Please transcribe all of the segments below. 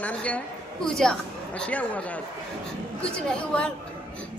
नाम क्या है? पूजा। क्या हुआ था। कुछ नहीं हुआ।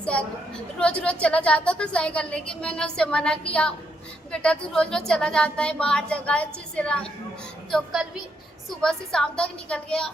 साइकिल रोज रोज चला जाता था साइकिल लेके मैंने उससे मना किया। बेटा तू रोज रोज चला जाता है बाहर जगह अच्छे से रहा। तो कल भी सुबह से शाम तक निकल गया।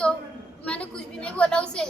तो मैंने कुछ भी नहीं बोला उसे।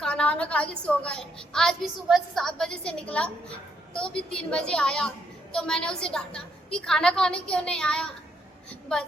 खाना वाना खा के सो गए। आज भी सुबह से सात बजे से निकला। तो भी तीन बजे आया। तो मैंने उसे डांटा कि खाना खाने क्यों नहीं आया? बस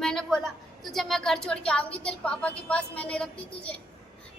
मैंने बोला तुझे मैं घर छोड़ के आऊँगी तेरे पापा के पास मैं नहीं रखती तुझे।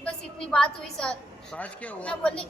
बस इतनी बात हुई सर। तो आज क्या हुआ? मैं बोली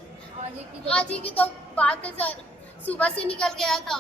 आज ही की तो बात है सर। सुबह से निकल गया था।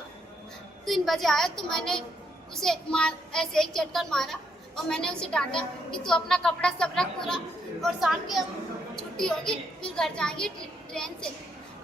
तीन बजे आया तो मैंने उसे मार ऐसे एक चटकन मारा और मैंने उसे डांटा कि तू अपना कपड़ा सब रख पूरा और शाम के छुट्टी होगी फिर घर जाएँगे ट्रेन से।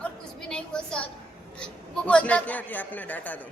और कुछ भी नहीं हुआ सर। वो बोलता क्या किया? आपने डाटा दो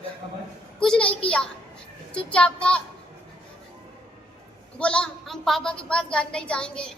कुछ नहीं किया। चुपचाप था बोला हम पापा के पास घर नहीं जाएँगे।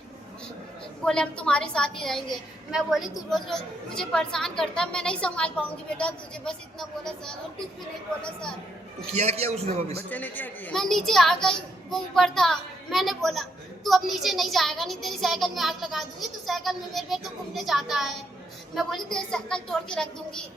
बोले हम तुम्हारे साथ ही रहेंगे। मैं बोली तू रोज रोज मुझे परेशान करता है मैं नहीं संभाल पाऊँगी बेटा तुझे बस इतना बोला सर और कुछ भी नहीं बोला सर। तो किया क्या उसने बच्चे ने क्या किया? मैं नीचे आ गई वो ऊपर था। मैंने बोला तू अब नीचे नहीं जाएगा नहीं तेरी साइकिल में आग लगा दूँगी तू साइकिल में मेरे बेटे घूमने जाता है। मैं बोली तेरी साइकिल तोड़ के रख दूँगी।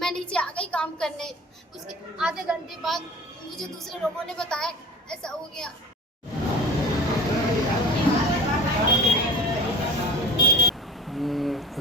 मैं नीचे आ गई काम करने। उसके आधे घंटे बाद मुझे दूसरे लोगों ने बताया ऐसा हो गया।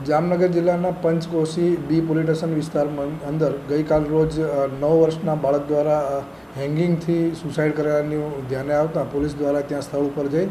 જામનગર જિલ્લાના પંચકોશી બી પોલીટેશન વિસ્તારમાં અંદર ગઈકાલ રોજ નવ વર્ષના બાળક દ્વારા હેંગિંગથી સુસાઇડ કરેલાનું ધ્યાને આવતા પોલીસ દ્વારા ત્યાં સ્થળ ઉપર જઈ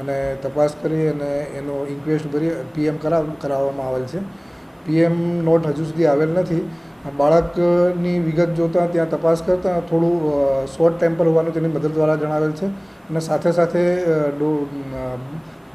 અને તપાસ કરી અને એનો ઇન્ક્વેસ્ટ ભરી પીએમ કરાવ, કરાવવામાં આવેલ છે. પીએમ નોટ હજુ સુધી આવેલ નથી. બાળકની વિગત જોતાં ત્યાં તપાસ કરતાં થોડું શોર્ટ ટેમ્પર હોવાનું તેની મદદ દ્વારા જણાવેલ છે અને સાથે સાથે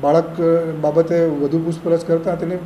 બાળક બાબતે વધુ પૂછપરછ કરતાં તેની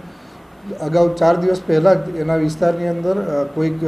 અગાઉ ચાર દિવસ પહેલાં જ એના વિસ્તારની અંદર કોઈક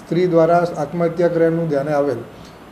સ્ત્રી દ્વારા આત્મહત્યા કર્યાનું ધ્યાને આવેલ.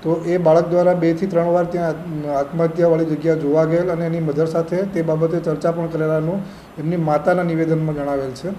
તો એ બાળક દ્વારા બેથી ત્રણ વાર ત્યાં આત્મહત્યાવાળી જગ્યા જોવા ગયેલ અને એની મધર સાથે તે બાબતે ચર્ચા પણ કરેલાનું એમની માતાના નિવેદનમાં જણાવેલ છે.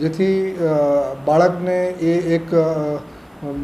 જેથી બાળકને એ એક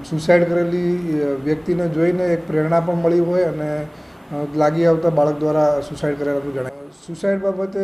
સુસાઇડ કરેલી વ્યક્તિને જોઈને એક પ્રેરણા પણ મળી હોય અને લાગી આવતા બાળક દ્વારા સુસાઇડ કરેલાનું જણાવ્યું સુસાઇડ બાબતે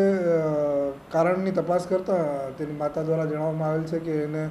કારણની તપાસ કરતાં તેની માતા દ્વારા જણાવવામાં આવેલ છે કે એને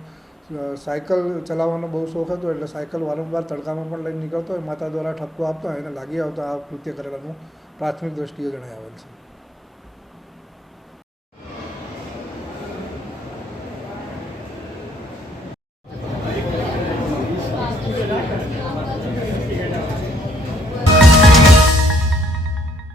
સાયકલ ચલાવવાનો બહુ શોખ હતો એટલે સાયકલ વારંવાર તડકામાં પણ લઈને નીકળતો હોય, માતા દ્વારા ઠપકો આપતા એને લાગી આવતા આ કૃત્ય કરેલાનું પ્રાથમિક દ્રષ્ટિએ જણાવેલ છે.